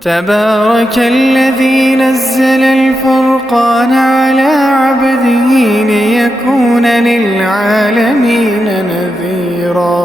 تبارك الذي نزل الفرقان على عبده ليكون للعالمين نذيرا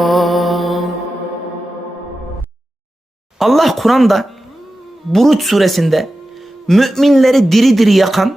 Allah Kur'an'da Buruç suresinde müminleri diri diri yakan,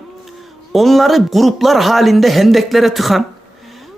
onları gruplar halinde hendeklere tıkan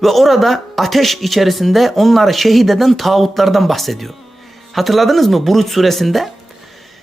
ve orada ateş içerisinde onları şehit eden tağutlardan bahsediyor. Hatırladınız mı Buruç suresinde?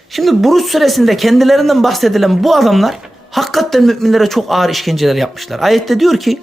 Şimdi Buruç suresinde kendilerinden bahsedilen bu adamlar hakikaten müminlere çok ağır işkenceler yapmışlar. Ayette diyor ki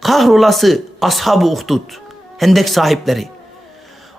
kahrolası ashab-ı uhdud, hendek sahipleri.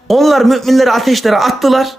Onlar müminleri ateşlere attılar.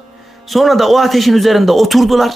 Sonra da o ateşin üzerinde oturdular.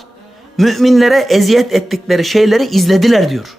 Müminlere eziyet ettikleri şeyleri izlediler diyor.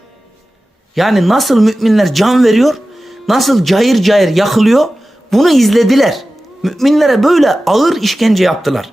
Yani nasıl müminler can veriyor, nasıl cayır cayır yakılıyor bunu izlediler. Müminlere böyle ağır işkence yaptılar.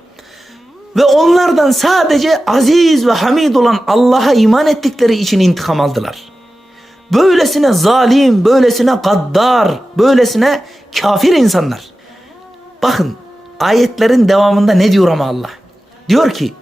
Ve onlardan sadece aziz ve hamid olan Allah'a iman ettikleri için intikam aldılar. Böylesine zalim, böylesine gaddar, böylesine kafir insanlar. Bakın ayetlerin devamında ne diyor ama Allah? Diyor ki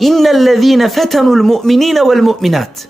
İnnellezîne fetenul mu'minîne vel mu'minat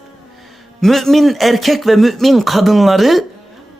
Mümin erkek ve mümin kadınları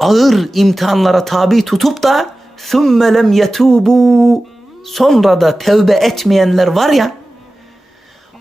ağır imtihanlara tabi tutup da ثُمَّ لَمْ يَتُوبُوا Sonra da tevbe etmeyenler var ya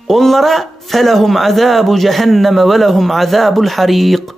onlara felehum azabu cehenneme ve lehum azabul harik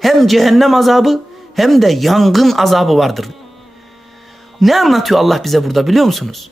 hem cehennem azabı hem de yangın azabı vardır. Ne anlatıyor Allah bize burada biliyor musunuz?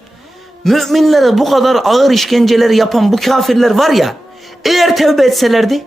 Müminlere bu kadar ağır işkenceleri yapan bu kafirler var ya eğer tevbe etselerdi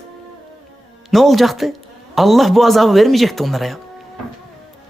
ne olacaktı? Allah bu azabı vermeyecekti onlara ya.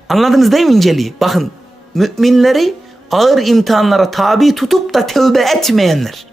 Anladınız değil mi inceliği? Bakın müminleri ağır imtihanlara tabi tutup da tevbe etmeyenler.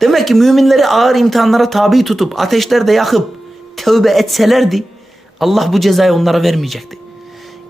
Demek ki müminleri ağır imtihanlara tabi tutup ateşlerde yakıp tevbe etselerdi Allah bu cezayı onlara vermeyecekti.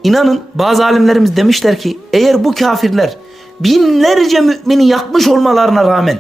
İnanın bazı alimlerimiz demişler ki eğer bu kafirler binlerce mümini yakmış olmalarına rağmen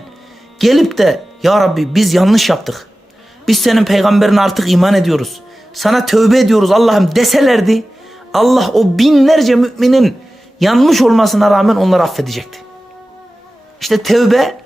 gelip de ya Rabbi biz yanlış yaptık. Biz senin peygamberine artık iman ediyoruz. Sana tövbe ediyoruz Allah'ım deselerdi Allah o binlerce müminin yanmış olmasına rağmen onları affedecekti. İşte tevbe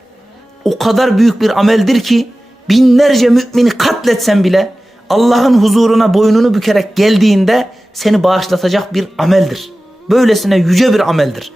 o kadar büyük bir ameldir ki binlerce mümini katletsen bile Allah'ın huzuruna boynunu bükerek geldiğinde seni bağışlatacak bir ameldir. Böylesine yüce bir ameldir.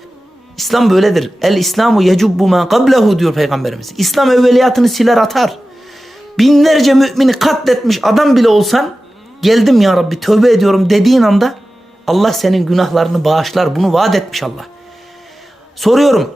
İslam böyledir. El İslamu yecubbu ma qablehu diyor Peygamberimiz. İslam evveliyatını siler atar. Binlerce mümini katletmiş adam bile olsan geldim ya Rabbi tövbe ediyorum dediğin anda Allah senin günahlarını bağışlar. Bunu vaat etmiş Allah. Soruyorum.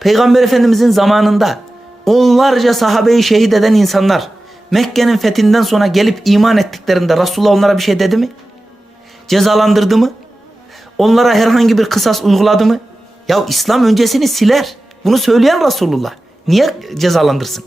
Peygamber Efendimizin zamanında onlarca sahabeyi şehit eden insanlar Mekke'nin fethinden sonra gelip iman ettiklerinde Resulullah onlara bir şey dedi mi? Cezalandırdı mı? Onlara herhangi bir kısas uyguladı mı? Ya İslam öncesini siler. Bunu söyleyen Resulullah. Niye cezalandırsın?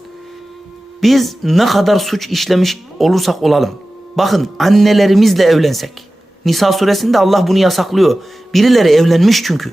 Biz ne kadar suç işlemiş olursak olalım. Bakın annelerimizle evlensek. Nisa suresinde Allah bunu yasaklıyor. Birileri evlenmiş çünkü.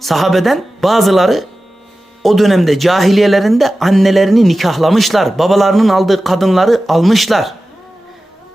Sahabeden bazıları o dönemde cahiliyelerinde annelerini nikahlamışlar. Babalarının aldığı kadınları almışlar.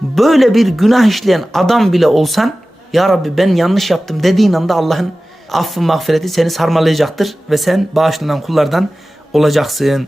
Böyle bir günah işleyen adam bile olsan ya Rabbi ben yanlış yaptım dediğin anda Allah'ın affı mağfireti seni sarmalayacaktır ve sen bağışlanan kullardan olacaksın.